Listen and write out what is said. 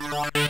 Bye.